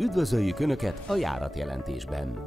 Üdvözöljük Önöket a járatjelentésben!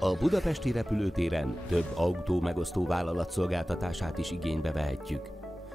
A budapesti repülőtéren több autó megosztó vállalat szolgáltatását is igénybe vehetjük.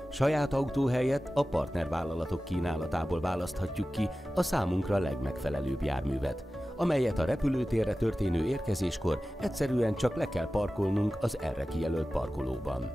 Saját autó helyett a partnervállalatok kínálatából választhatjuk ki a számunkra legmegfelelőbb járművet, amelyet a repülőtérre történő érkezéskor egyszerűen csak le kell parkolnunk az erre kijelölt parkolóban.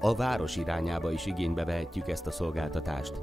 A város irányába is igénybe vehetjük ezt a szolgáltatást,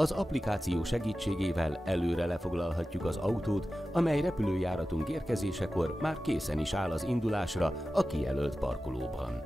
az applikáció segítségével előre lefoglalhatjuk az autót, amely repülőjáratunk érkezésekor már készen is áll az indulásra a kijelölt parkolóban.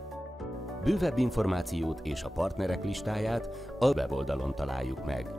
Bővebb információt és a partnerek listáját a weboldalon találjuk meg.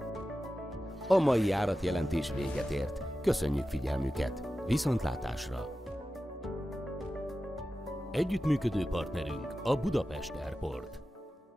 A mai járatjelentés véget ért. Köszönjük figyelmüket! Viszontlátásra! Együttműködő partnerünk a Budapest Airport.